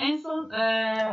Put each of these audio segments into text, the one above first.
En son e,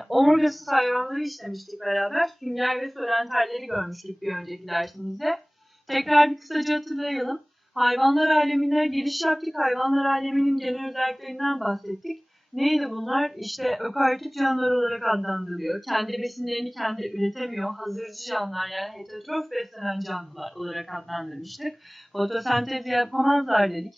omurgasız hayvanları işlemiştik beraber. Sünger ve sölenterleri görmüştük bir önceki dersimizde. Tekrar bir kısaca hatırlayalım. Hayvanlar alemine giriş yaptık. Hayvanlar aleminin genel özelliklerinden bahsettik. Neydi bunlar? İşte ökaryotik canlılar olarak adlandırılıyor. Kendi besinlerini kendi üretemiyor. Hazırcı canlılar yani heterotrof beslenen canlılar olarak adlandırmıştık. Fotosentez yapamazlar dedik.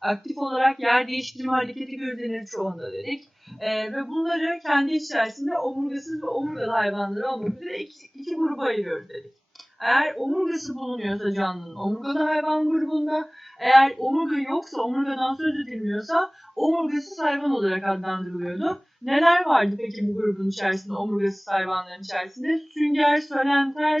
Aktif olarak yer değiştirme hareketi gözlenir çoğunda dedik. Ee, ve bunları kendi içerisinde omurgasız ve omurgalı hayvanları olmak üzere iki, iki gruba ayırıyoruz dedik. Eğer omurgası bulunuyorsa canlının omurgalı hayvan grubunda, eğer omurga yoksa, omurgadan söz edilmiyorsa omurgasız hayvan olarak adlandırılıyordu. Neler vardı peki bu grubun içerisinde, omurgasız hayvanların içerisinde? Sünger, sölenter,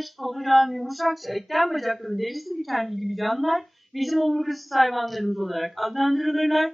solucan, yumuşak, eklem bacakları, derisi dikenli gibi canlılar bizim omurgasız hayvanlarımız olarak adlandırılırlar.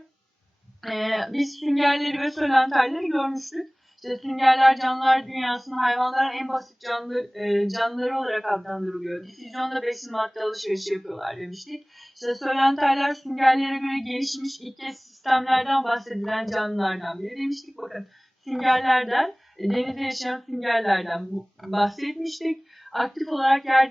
Ee, biz süngerleri ve sölenterleri görmüştük. İşte süngerler canlılar dünyasının hayvanların en basit canlı, e, canlıları olarak adlandırılıyor. Difüzyonda besin madde alışverişi yapıyorlar demiştik. İşte sölenterler süngerlere göre gelişmiş ilk kez sistemlerden bahsedilen canlılardan biri demiştik. Bakın süngerlerden, e, denizde yaşayan süngerlerden bahsetmiştik. Aktif olarak yer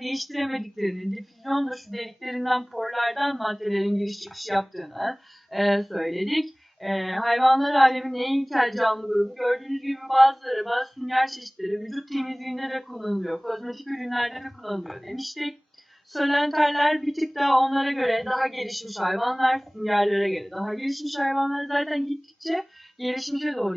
değiştiremediklerini, difüzyonda şu deliklerinden, porlardan maddelerin giriş çıkış yaptığını e, söyledik. Ee, hayvanlar aleminin en ilkel canlı grubu. Gördüğünüz gibi bazıları, bazı sünger çeşitleri vücut temizliğinde de kullanılıyor. Kozmetik ürünlerde de kullanılıyor demiştik. Sölenterler bir tık daha onlara göre daha gelişmiş hayvanlar, süngerlere göre daha gelişmiş hayvanlar. Zaten gittikçe gelişmişe doğru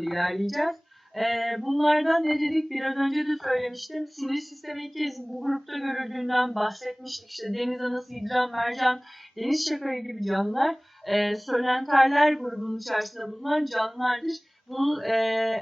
ilerleyeceğiz. Ee, bunlardan ne dedik? Biraz önce de söylemiştim. Sinir sistemi ilk kez bu grupta görüldüğünden bahsetmiştik. İşte deniz anası, hidran, mercan, deniz şakayı gibi canlılar e, sölenterler grubunun içerisinde bulunan canlılardır. Bunun e,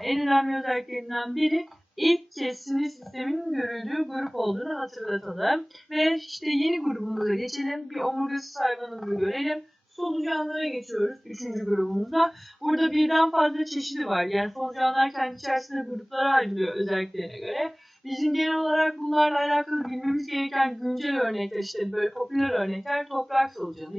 en önemli özelliklerinden biri ilk kez sinir sisteminin görüldüğü grup olduğunu hatırlatalım. Ve işte yeni grubumuza geçelim. Bir omurgasız hayvanımızı görelim. Solucanlara geçiyoruz üçüncü grubumuzda. Burada birden fazla çeşidi var. Yani solucanlar kendi içerisinde gruplara ayrılıyor özelliklerine göre. Bizim genel olarak bunlarla alakalı bilmemiz gereken güncel örnekler işte böyle popüler örnekler toprak solucanı,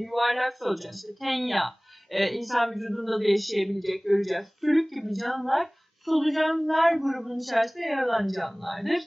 yuvarlak solucan, işte tenya, e, insan vücudunda da yaşayabilecek göreceğiz. Sülük gibi canlılar solucanlar grubunun içerisinde yer alan canlılardır.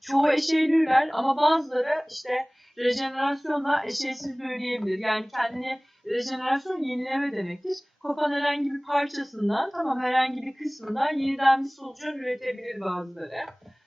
Çoğu eşeğliler ama bazıları işte rejenerasyonla eşeğsiz büyüyebilir. Yani kendini rejenerasyon yenileme demektir. Kopan herhangi bir parçasından tamam herhangi bir kısmından yeniden bir solucan üretebilir bazıları.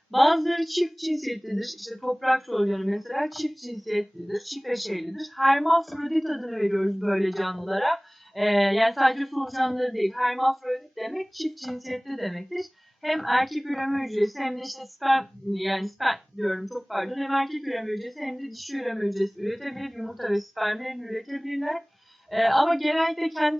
Bazıları çift cinsiyetlidir. İşte toprak solucanı mesela çift cinsiyetlidir, çift eşeylidir. Hermafrodit adını veriyoruz böyle canlılara. Ee, yani sadece solucanları değil. Hermafrodit demek çift cinsiyetli demektir. Hem erkek üreme hücresi hem de işte sperm yani sperm diyorum çok pardon hem erkek üreme hücresi hem de dişi üreme hücresi üretebilir. Yumurta ve spermlerini üretebilirler. Ee, ama genellikle kendi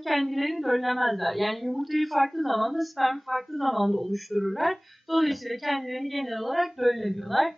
kendilerini döllemezler. Yani yumurtayı farklı zamanda, spermi farklı zamanda oluştururlar. Dolayısıyla kendilerini genel olarak döllemiyorlar.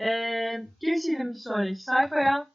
Ee, geçelim sonraki sayfaya.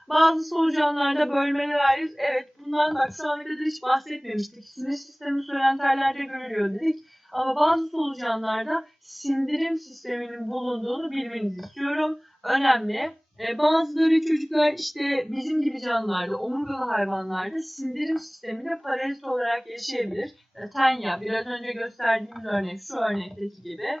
Bazı solucanlarda bölmeler ayrı. Evet bundan bak şu ana kadar hiç bahsetmemiştik. Sinir sistemi sölenterlerde görülüyor dedik. Ama bazı solucanlarda sindirim sisteminin bulunduğunu bilmenizi istiyorum. Önemli. E, bazıları çocuklar işte bizim gibi canlılarda, omurgalı hayvanlarda sindirim sisteminde parazit olarak yaşayabilir. E, tenya, biraz önce gösterdiğimiz örnek, şu örnekteki gibi.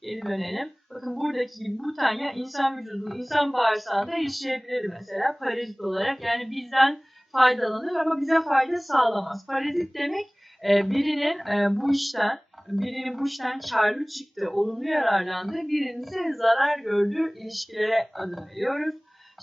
Geri dönelim. Bakın buradaki gibi bu tenya insan vücudunun, insan bağırsağında yaşayabilir mesela parazit olarak. Yani bizden faydalanır ama bize fayda sağlamaz. Parazit demek e, birinin e, bu işten birinin bu işten karlı çıktı, olumlu yararlandı, birinin ise zarar gördüğü ilişkilere adını veriyoruz.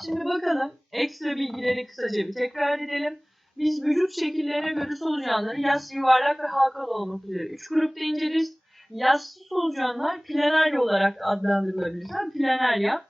Şimdi bakalım ekstra bilgileri kısaca bir tekrar edelim. Biz vücut şekillerine göre solucanları yassı, yuvarlak ve halkalı olmak üzere 3 grupta inceleriz. Yassı solucanlar planerya olarak adlandırılabilir. Planerya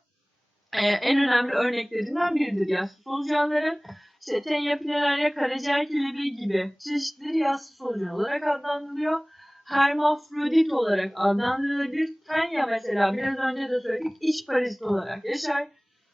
e, en önemli örneklerinden biridir yassı solucanların. İşte tenya, planerya, karaciğer kelebeği gibi çeşitleri yassı solucan olarak adlandırılıyor hermafrodit olarak adlandırılabilir. Tenya mesela biraz önce de söyledik iç parazit olarak yaşar.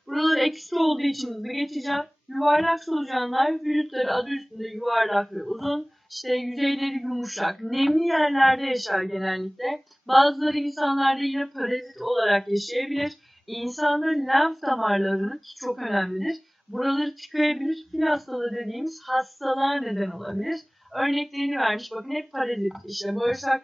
Buralar eksi olduğu için hızlı geçeceğim. Yuvarlak solucanlar vücutları adı üstünde yuvarlak ve uzun. İşte yüzeyleri yumuşak, nemli yerlerde yaşar genellikle. Bazıları insanlarda yine parazit olarak yaşayabilir. İnsanda lenf damarlarını ki çok önemlidir. Buraları tıkayabilir. Fil hastalığı dediğimiz hastalığa neden olabilir. Örneklerini vermiş. Bakın hep parazit, işte bağırsak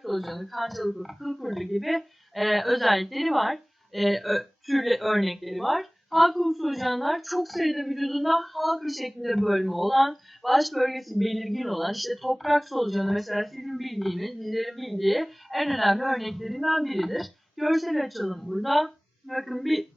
solucanı, kancalı kurt, kıl kurdu gibi e, özellikleri var. E, ö, türlü örnekleri var. Halka solucanlar çok sayıda vücudunda halka şeklinde bölme olan, baş bölgesi belirgin olan, işte toprak solucanı mesela sizin bildiğiniz, bizlerin bildiği en önemli örneklerinden biridir. Görsel açalım burada. Bakın bir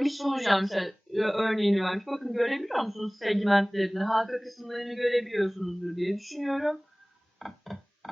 bir solucan mesela örneğini vermiş. Bakın görebiliyor musunuz segmentlerini, halka kısımlarını görebiliyorsunuzdur diye düşünüyorum.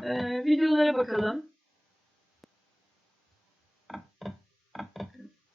Ee, videolara bakalım.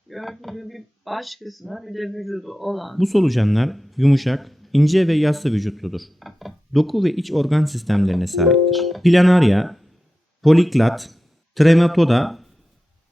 Gördüğünüz bir baş kısmı bir de vücudu olan. Bu solucanlar yumuşak, ince ve yassı vücutludur. Doku ve iç organ sistemlerine sahiptir. Planaria, poliklat, trematoda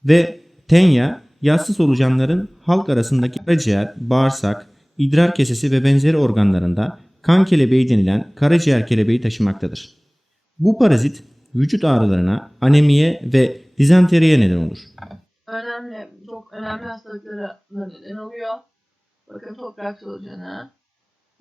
ve tenya yassı solucanların halk arasındaki karaciğer, bağırsak, idrar kesesi ve benzeri organlarında kan kelebeği denilen karaciğer kelebeği taşımaktadır. Bu parazit vücut ağrılarına, anemiye ve dizenteriye neden olur. önemli, çok önemli hastalıklara neden oluyor. Bakın toprak solucanı.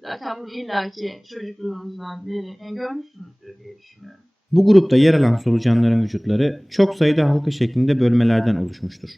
Zaten bunu illaki çocukluğunuzdan beri görmüşsünüzdür diye düşünüyorum. Bu grupta yer alan solucanların vücutları çok sayıda halka şeklinde bölmelerden oluşmuştur.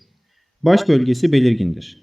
Baş bölgesi belirgindir.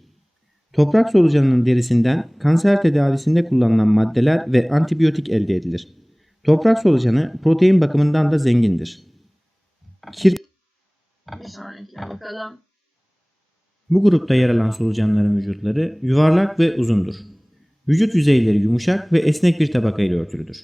Toprak solucanının derisinden kanser tedavisinde kullanılan maddeler ve antibiyotik elde edilir. Toprak solucanı protein bakımından da zengindir. Kir. Bu grupta yer alan solucanların vücutları yuvarlak ve uzundur. Vücut yüzeyleri yumuşak ve esnek bir tabaka ile örtülüdür.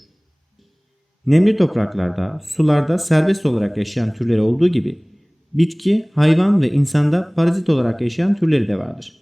Nemli topraklarda, sularda serbest olarak yaşayan türleri olduğu gibi bitki, hayvan ve insanda parazit olarak yaşayan türleri de vardır.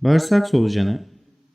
Bağırsak solucanı,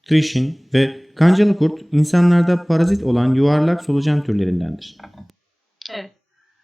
trişin ve kancalı kurt insanlarda parazit olan yuvarlak solucan türlerindendir. Evet.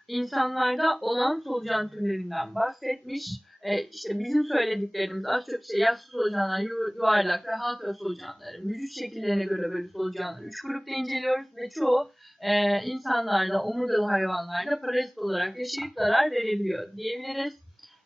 İnsanlarda olan solucan türlerinden bahsetmiş. Ee, işte bizim söylediklerimiz az çok işte yassı solucanlar, yu- yuvarlak ve halka solucanları, vücut şekillerine göre böyle solucanları üç grupta inceliyoruz ve çoğu e, insanlarda, omurgalı hayvanlarda parazit olarak yaşayıp zarar verebiliyor diyebiliriz.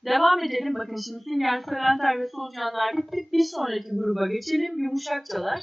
Devam edelim. Bakın şimdi sünger, söylenter ve solucanlar bitti. Bir sonraki gruba geçelim. Yumuşakçalar.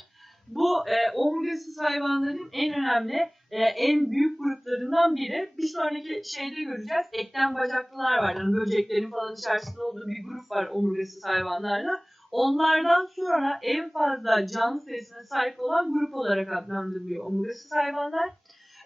Bu e, omurgasız hayvanların en önemli e, en büyük gruplarından biri. Bir sonraki şeyde göreceğiz. Eklem bacaklılar var. Yani böceklerin falan içerisinde olduğu bir grup var omurgasız hayvanlarla. Onlardan sonra en fazla canlı sayısına sahip olan grup olarak adlandırılıyor omurgasız hayvanlar.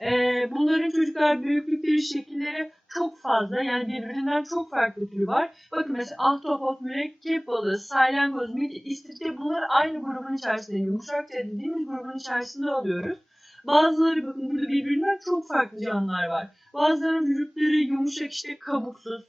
E, bunların çocuklar büyüklükleri, şekilleri çok fazla. Yani birbirinden çok farklı türü var. Bakın mesela ahtapot, mürekkep balığı, salyangoz, midye, istiridye bunlar aynı grubun içerisinde. Yumuşakça dediğimiz grubun içerisinde alıyoruz. Bazıları bakın burada birbirinden çok farklı canlılar var. Bazılarının vücutları yumuşak işte kabuksuz.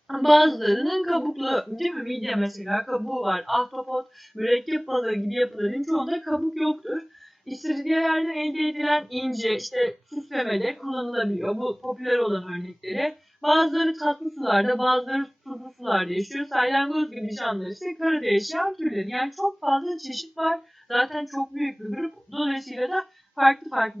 Bazılarının kabuklu değil mi? Midye mesela kabuğu var. Ahtapot, mürekkep balığı gibi yapıların çoğunda kabuk yoktur. İstiridyelerden elde edilen ince işte süslemede kullanılabiliyor. Bu popüler olan örnekleri. Bazıları tatlı sularda, bazıları tuzlu sularda yaşıyor. Salyangoz gibi canlılar ise karada yaşayan türler. Yani çok fazla çeşit var. Zaten çok büyük bir grup. Dolayısıyla da farklı farklı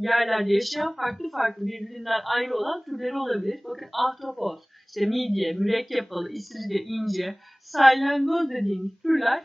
yerlerde yaşayan, farklı farklı birbirinden ayrı olan türleri olabilir. Bakın ahtapot, işte midye, mürekkep balığı, istiridye, ince, salyangoz dediğimiz türler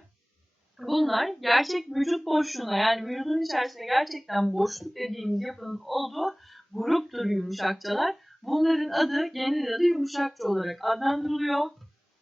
Bunlar gerçek vücut boşluğuna yani vücudun içerisinde gerçekten boşluk dediğimiz yapının olduğu gruptur yumuşakçalar. Bunların adı genel adı yumuşakça olarak adlandırılıyor.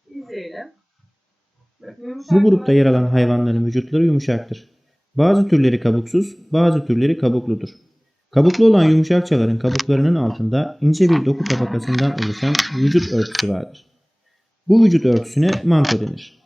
İzleyelim. Bakın Bu grupta yer alan hayvanların vücutları yumuşaktır. Bazı türleri kabuksuz, bazı türleri kabukludur. Kabuklu olan yumuşakçaların kabuklarının altında ince bir doku tabakasından oluşan vücut örtüsü vardır. Bu vücut örtüsüne manto denir.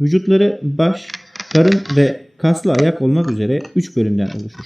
Vücutları baş, karın ve kaslı ayak olmak üzere 3 bölümden oluşur.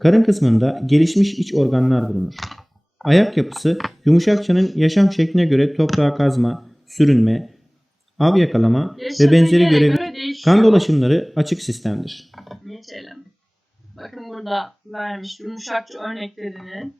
Karın kısmında gelişmiş iç organlar bulunur. Ayak yapısı yumuşakçanın yaşam şekline göre toprağa kazma, sürünme, av yakalama ve Yaşadığı benzeri görev göre. Kan dolaşımları açık sistemdir. Geçelim. Bakın burada vermiş yumuşakça örneklerini.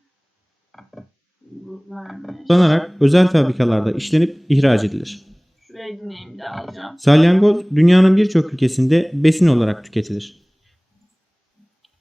Kullanarak özel fabrikalarda işlenip ihraç edilir. Şuraya dinleyeyim de alacağım. Salyangoz dünyanın birçok ülkesinde besin olarak tüketilir.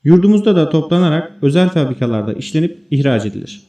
Yurdumuzda da toplanarak özel fabrikalarda işlenip ihraç edilir.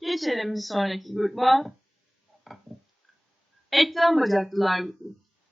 Geçelim bir sonraki gruba. Eklem bacaklılar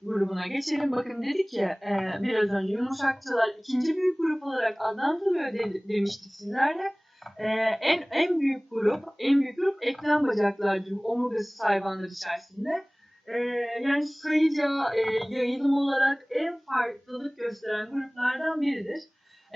grubuna geçelim. Bakın dedik ya e, biraz önce yumuşakçılar ikinci büyük grup olarak adlandırılıyor de- demiştik sizlerle. E, en en büyük grup, en büyük grup eklem bacaklardır omurgasız hayvanlar içerisinde. E, yani sayıca, e, yayılım olarak en farklılık gösteren gruplardan biridir.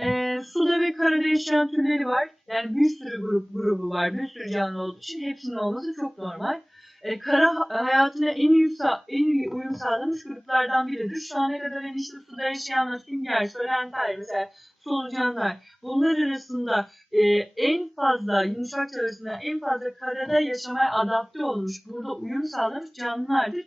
E, suda ve karada yaşayan türleri var. Yani bir sürü grup grubu var. Bir sürü canlı olduğu için hepsinin olması çok normal. E, kara ha- hayatına en iyi, en iyi uyum sağlamış gruplardan biridir. Şu ana kadar en işte suda yaşayanlar, sünger, söylentiler, mesela solucanlar. Bunlar arasında e, en fazla, yumuşakça arasında en fazla karada yaşamaya adapte olmuş, burada uyum sağlamış canlılardır.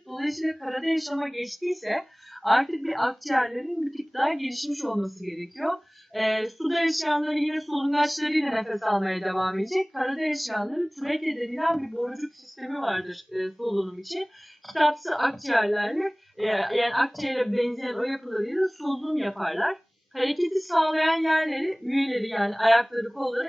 Dolayısıyla karada yaşama geçtiyse artık bir akciğerlerin bir tık daha gelişmiş olması gerekiyor. E, suda yaşayanlar yine solungaçlarıyla nefes almaya devam edecek. Karada yaşayanların türeke denilen bir borucuk sistemi vardır e, solunum için. Kitapsı akciğerlerle e, yani akciğere benzeyen o yapılarıyla solunum yaparlar. Hareketi sağlayan yerleri, üyeleri yani ayakları, kolları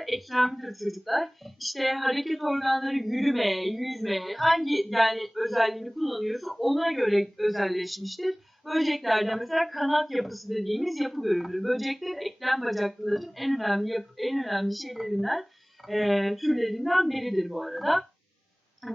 eklemlidir çocuklar. İşte hareket organları yürümeye, yüzmeye, hangi yani özelliğini kullanıyorsa ona göre özelleşmiştir. Böceklerde mesela kanat yapısı dediğimiz yapı görülür. Böcekler eklem bacaklıların en önemli yapı, en önemli şeylerinden, e, türlerinden biridir bu arada.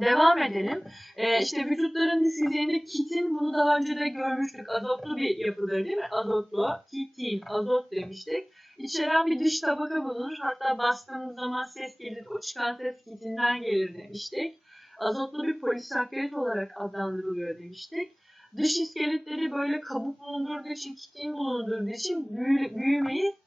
Devam edelim. E, işte vücutların dış yüzeyinde kitin, bunu daha önce de görmüştük. Azotlu bir yapıdır değil mi? Azotlu, kitin, azot demiştik. İçeren bir dış tabaka bulunur. Hatta bastığımız zaman ses gelir. O çıkan ses kitinden gelir demiştik. Azotlu bir polisakkarit olarak adlandırılıyor demiştik. Dış iskeletleri böyle kabuk bulundurduğu için, kitin bulundurduğu için büyü- büyümeyi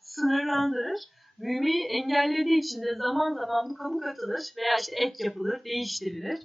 sınırlandırır. Büyümeyi engellediği için de zaman zaman bu kabuk atılır veya işte ek yapılır, değiştirilir.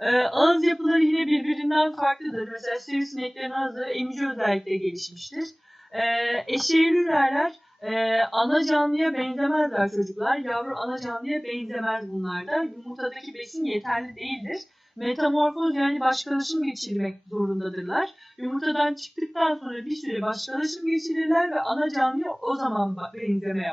Ee, ağız yapıları yine birbirinden farklıdır. Mesela sivrisineklerin ağızları emici özellikle gelişmiştir. Ee, eşeğlülerler e, ana canlıya benzemezler çocuklar. Yavru ana canlıya benzemez bunlarda. Yumurtadaki besin yeterli değildir. Metamorfoz yani başkalaşım geçirmek zorundadırlar. Yumurtadan çıktıktan sonra bir süre başkalaşım geçirirler ve ana canlıya o zaman benzemeye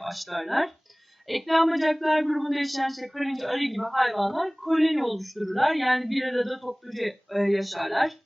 başlarlar. Eklem bacaklar grubunda yaşayan işte karınca, arı gibi hayvanlar koloni oluştururlar. Yani bir arada topluca e, yaşarlar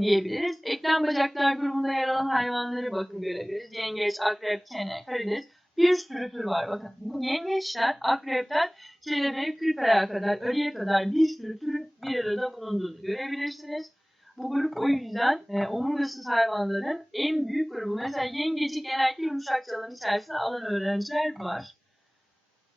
diyebiliriz. Eklem bacaklar grubunda yer alan hayvanları bakın görebiliriz. Yengeç, akrep, kene, karides bir sürü tür var. Bakın bu yengeçler akrepten kelebeğe, kırkaya kadar, arıya kadar bir sürü türün bir arada bulunduğunu görebilirsiniz. Bu grup o yüzden e, omurgasız hayvanların en büyük grubu. Mesela yengeci genellikle yumuşak çalın içerisine alan öğrenciler var.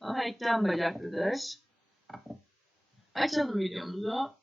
Ama eklem bacaklıdır. Açalım videomuzu.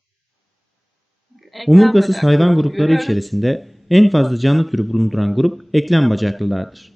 Eklem Omurgasız hayvan grupları görüyoruz. içerisinde en fazla canlı türü bulunduran grup eklem bacaklılardır.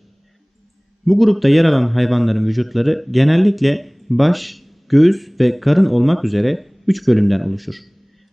Bu grupta yer alan hayvanların vücutları genellikle baş, göğüs ve karın olmak üzere 3 bölümden oluşur.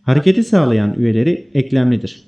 Hareketi sağlayan üyeleri eklemlidir.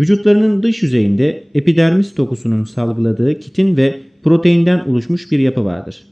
Vücutlarının dış yüzeyinde epidermis dokusunun salgıladığı kitin ve proteinden oluşmuş bir yapı vardır.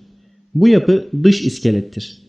Bu yapı dış iskelettir.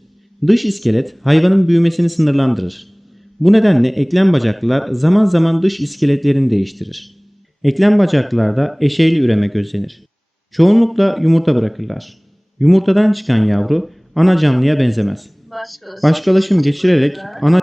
Dış iskelet hayvanın büyümesini sınırlandırır. Bu nedenle eklem bacaklılar zaman zaman dış iskeletlerini değiştirir. Eklem bacaklılarda eşeyli üreme gözlenir. Çoğunlukla yumurta bırakırlar. Yumurtadan çıkan yavru ana canlıya benzemez. Başkalaşım, Başkalaşım geçirerek ana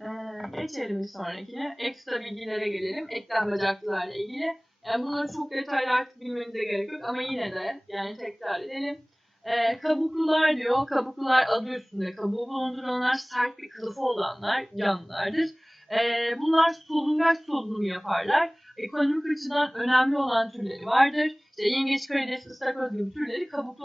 Ee, geçelim bir sonrakine. Ekstra bilgilere gelelim. Eklem bacaklılarla ilgili. Yani bunları çok detaylı artık bilmenize gerek yok ama yine de yani tekrar edelim. Ee, kabuklular diyor. Kabuklular adı üstünde. Kabuğu bulunduranlar sert bir kılıfı olanlar canlılardır. Ee, bunlar solungaç solunumu yaparlar. Ekonomik açıdan önemli olan türleri vardır. İşte yengeç, karides, ıstakoz gibi türleri kabuklu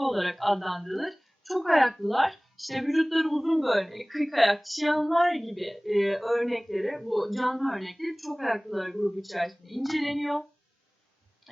olarak adlandırılır. Çok ayaklılar. İşte vücutları uzun böyle, kırk ayak, çiyanlar gibi e, örnekleri, bu canlı örnekleri çok ayaklılar grubu içerisinde inceleniyor.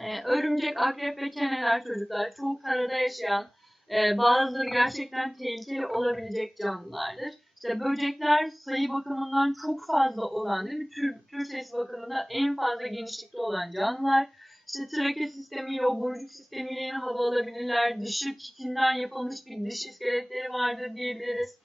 E, örümcek, akrep ve keneler çocuklar çoğu karada yaşayan, e, bazıları gerçekten tehlikeli olabilecek canlılardır. İşte böcekler sayı bakımından çok fazla olan değil mi? Tür, tür sayısı bakımından en fazla genişlikte olan canlılar. İşte trake sistemiyle, o borucuk sistemiyle yine hava alabilirler. Dışı kitinden yapılmış bir dış iskeletleri vardır diyebiliriz.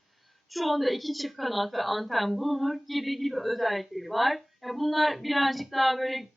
Çoğunda iki çift kanat ve anten bulunur gibi gibi özellikleri var. Yani bunlar birazcık daha böyle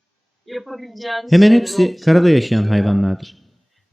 yapabileceğiniz hemen hepsi karada yaşayan hayvanlardır.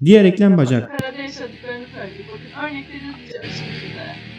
Diğer eklem bacak örneklerini duyacağız şimdi.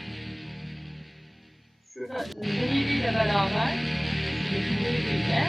Nurili ile beraber Nurili ile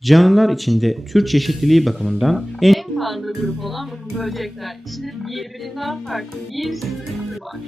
Canlılar içinde tür çeşitliliği bakımından en, en fazla grup olan böcekler içinde birbirinden farklı bir sürü tür var.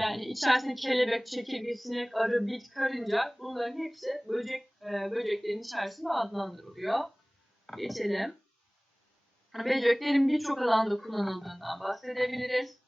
Yani içerisinde kelebek, çekirge, sinek, arı, bit, karınca bunların hepsi böcek e, böceklerin içerisinde adlandırılıyor. Geçelim. Böceklerin birçok alanda kullanıldığından bahsedebiliriz.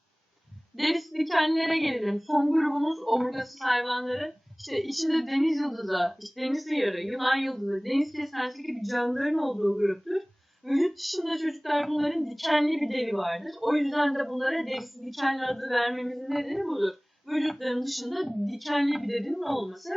Derisi dikenlere gelelim. Son grubumuz omurgasız hayvanların işte içinde deniz yıldızı, işte deniz yarı, yılan yıldızı, deniz kestanesi gibi canlıların olduğu gruptur. Vücut dışında çocuklar bunların dikenli bir deri vardır. O yüzden de bunlara derisi dikenli adı vermemizin nedeni budur. Vücutların dışında dikenli bir derinin olması.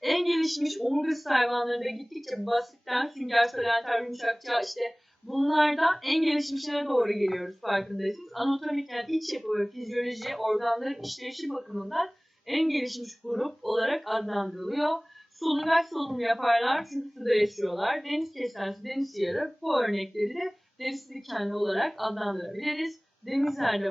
En gelişmiş omurgasız hayvanlarında gittikçe basitten sünger, söylenter, yumuşakça işte bunlarda en gelişmişlere doğru geliyoruz farkındaysanız. Anatomik yani iç yapı ve fizyoloji, organların işleyişi bakımından en gelişmiş grup olarak adlandırılıyor. Solungaç solunumu yaparlar çünkü suda yaşıyorlar. Deniz kestanesi, deniz yarı bu örnekleri de derisi dikenli olarak adlandırabiliriz. Denizlerde ve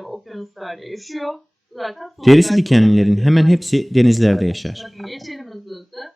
okyanuslarda yaşıyor. Zaten derisi dikenlilerin hemen hepsi denizlerde yaşar. Bakın geçelim hızlı hızlı.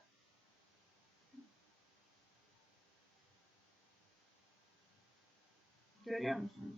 Görüyor musunuz?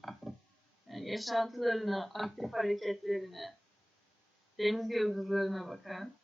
Yani yaşantılarını, aktif hareketlerini, deniz yıldızlarına bakın.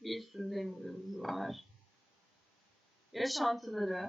Bir sürü yıldızı var. Yaşantıları,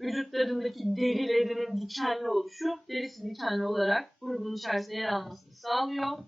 vücutlarındaki derilerinin dikenli oluşu, derisi dikenli olarak grubun içerisinde yer almasını sağlıyor.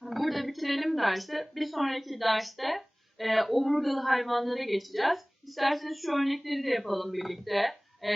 Burada bitirelim dersi. Bir sonraki derste e, omurgalı hayvanlara geçeceğiz. İsterseniz şu örnekleri de yapalım birlikte. E,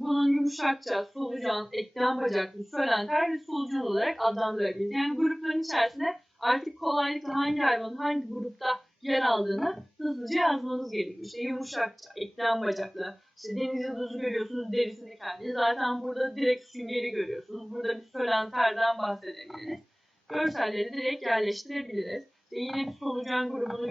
bunun yumuşakça, solucan, eklem bacaklı, söylenter ve solucan olarak adlandırabiliriz. Yani grupların içerisinde artık kolaylıkla hangi hayvanın hangi grupta yer aldığını hızlıca yazmanız gerekiyor. İşte yumuşakça, eklem bacaklı, işte deniz yıldızı görüyorsunuz, derisi dikenli. Zaten burada direkt süngeri görüyorsunuz. Burada bir sölenterden bahsedebiliriz görselleri direkt yerleştirebiliriz. İşte yine bir solucan grubunu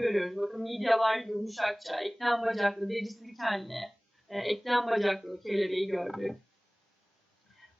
görüyoruz. Bakın midye var yumuşakça, eklem bacaklı, derisi dikenli, e, eklem bacaklı kelebeği gördük.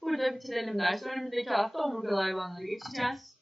Burada bitirelim dersi. Önümüzdeki hafta omurgalı hayvanlara geçeceğiz.